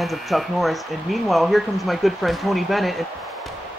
hands of Chuck Norris. And meanwhile, here comes my good friend Tony Bennett. And,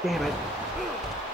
damn it.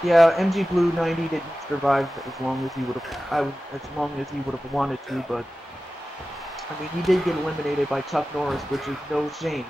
Yeah, MG Blue 90 didn't survive as long as he would have, as long as he would have wanted to, but I mean, he did get eliminated by Chuck Norris, which is no shame.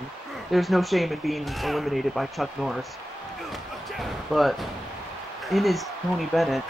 There's no shame in being eliminated by Chuck Norris. But in is Tony Bennett,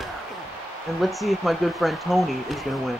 and let's see if my good friend Tony is gonna win.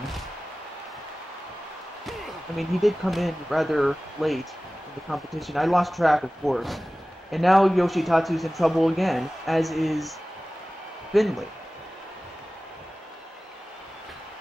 I mean, he did come in rather late the competition. I lost track, of course. And now Yoshitatsu's in trouble again, as is Finlay.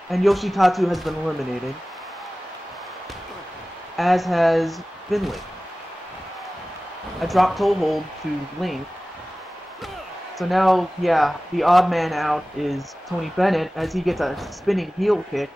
And Yoshitatsu has been eliminated, as has Finlay. A drop toe hold to Link. So now, yeah, the odd man out is Tony Bennett as he gets a spinning heel kick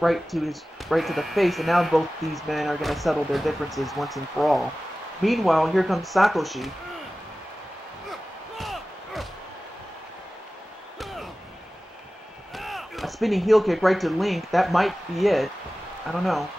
right to his right to the face, and now both these men are going to settle their differences once and for all. Meanwhile, here comes Satoshi. A spinning heel kick right to Link, that might be it. I don't know.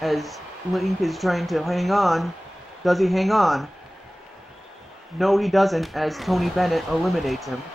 As Link is trying to hang on, does he hang on? No, he doesn't, as Tony Bennett eliminates him.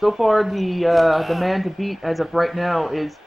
So far, the uh, the man to beat as of right now is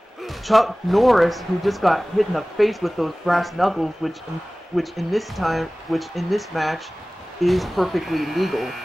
Chuck Norris, who just got hit in the face with those brass knuckles, which which in this time, which in this match, is perfectly legal.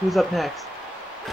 Who's up next?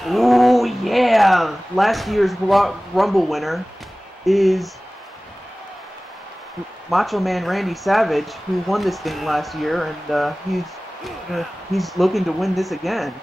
Oh yeah! Last year's Rumble winner is Macho Man Randy Savage, who won this thing last year, and uh, he's uh, he's looking to win this again.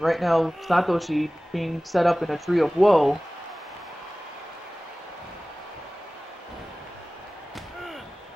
Right now, Satoshi being set up in a tree of woe.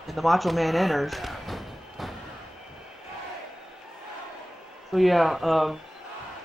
And the Macho Man enters. So yeah, um,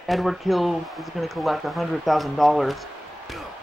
Edward Kill is going to collect a $100,000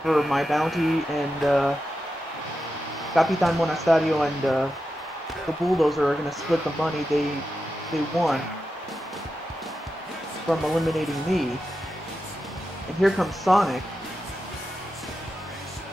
for my bounty, and uh, Capitan Monasterio and uh, the Bulldozer are going to split the money they they won from eliminating me. And here comes Sonic.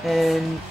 And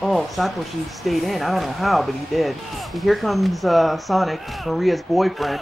oh, Satoshi stayed in. I don't know how, but he did. But here comes uh, Sonic, Maria's boyfriend,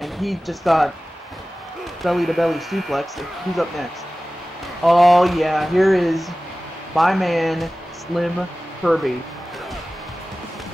and he just got belly to belly suplex. Who's up next? Oh yeah, here is my man Slim Kirby.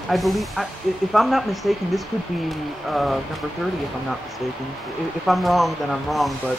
I believe, I, if I'm not mistaken, this could be uh, number 30. If I'm not mistaken, if I'm wrong, then I'm wrong. But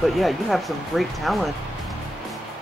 but yeah, you have some great talent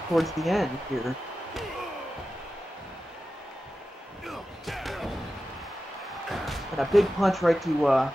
towards the end here. And a big punch right to uh,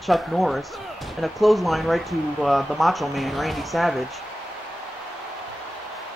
Chuck Norris and a clothesline right to uh, the Macho Man, Randy Savage.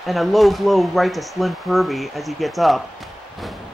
And a low blow right to Slim Kirby as he gets up.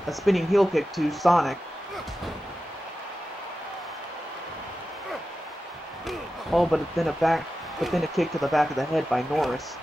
A spinning heel kick to Sonic. Oh, but then a back, but then a kick to the back of the head by Norris.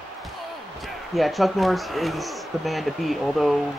Yeah, Chuck Norris is the man to beat, although...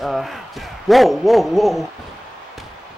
Uh, whoa, whoa, whoa!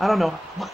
I don't know.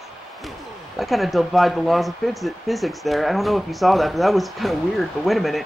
That kind of defied the laws of phys physics there. I don't know if you saw that, but that was kind of weird. But wait a minute.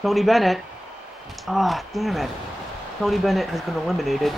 Tony Bennett. Ah, damn it. Tony Bennett has been eliminated.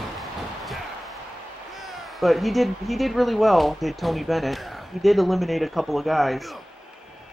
But he did he did really well, did Tony Bennett. He did eliminate a couple of guys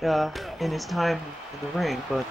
uh, in his time in the ring, but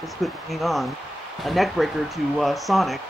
just couldn't hang on. A neckbreaker to uh, Sonic.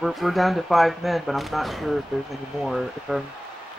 We're, we're down to five men, but I'm not sure if there's any more. If I'm,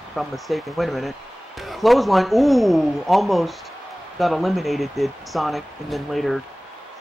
if I'm mistaken. Wait a minute. Clothesline. Ooh, almost got eliminated. Did Sonic, and then later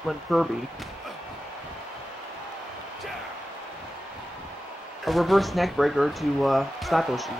Slim Kirby. A reverse neckbreaker to uh, Satoshi.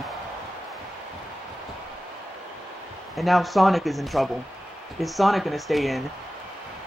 And now Sonic is in trouble. Is Sonic gonna stay in?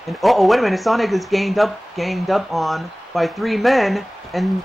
And oh, oh wait a minute, Sonic is ganged up, ganged up on by three men, and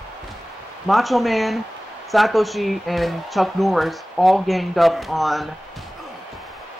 Macho Man, Satoshi, and Chuck Norris all ganged up on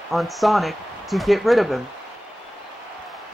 on Sonic to get rid of him.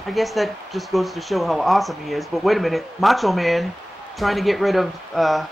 I guess that just goes to show how awesome he is. But wait a minute, Macho Man trying to get rid of uh,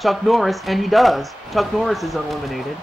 Chuck Norris, and he does. Chuck Norris is eliminated.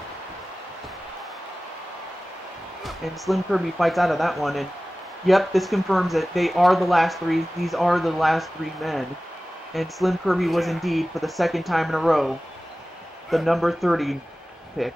And Slim Kirby fights out of that one, and yep, this confirms that they are the last three. These are the last three men. And Slim Kirby was indeed, for the second time in a row, the number 30 pick.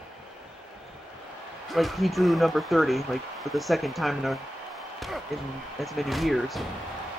Like, he drew number 30, like, for the second time in, a, in as many years.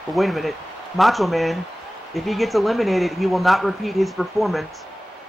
But wait a minute. Macho Man, if he gets eliminated, he will not repeat his performance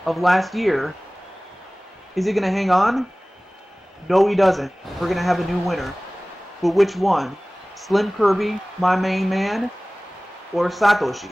of last year. Is he going to hang on? No, he doesn't. We're going to have a new winner. But which one? Slim Kirby, my main man, or Satoshi?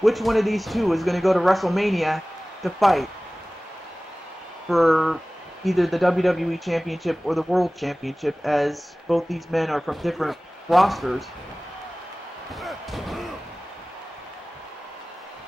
Which one of these two is going to go to WrestleMania to fight for either the WWE Championship or the World Championship, as both these men are from different rosters?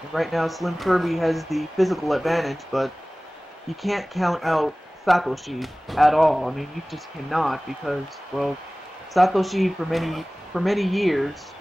And right now, Slim Kirby has the physical advantage, but you can't count out Satoshi at all. I mean, you just cannot because, well, Satoshi for many for many years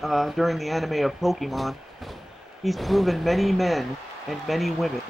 uh, during the anime of Pokemon, he's proven many men and many women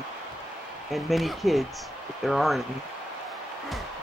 and many kids, if there are any,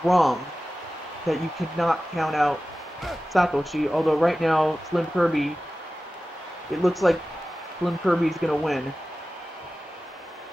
wrong that you cannot count out Satoshi. Although right now, Slim Kirby, it looks like Slim Kirby's gonna win.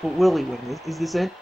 But will he win? Is, is this it?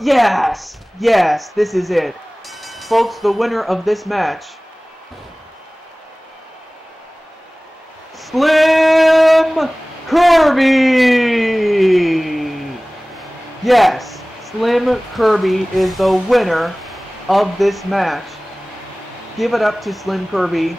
Yes! Yes, this is it. Folks, the winner of this match. Slim Kirby! Yes, Slim Kirby is the winner of this match. Give it up to Slim Kirby.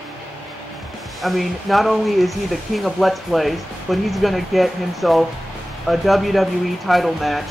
I mean, not only is he the king of Let's Plays, but he's going to get himself a WWE title match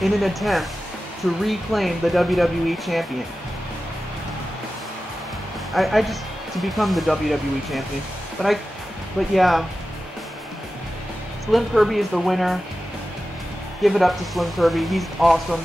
in an attempt to reclaim the WWE champion. I, I just to become the WWE champion. But I but yeah. Slim Kirby is the winner. Give it up to Slim Kirby. He's awesome.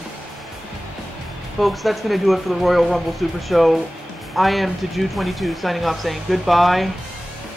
Folks, that's gonna do it for the Royal Rumble Super Show. I am TehJew22 signing off saying goodbye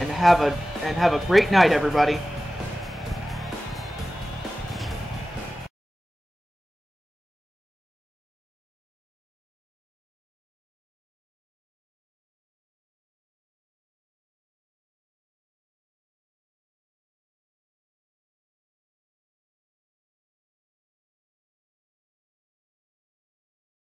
and have a and have a great night everybody.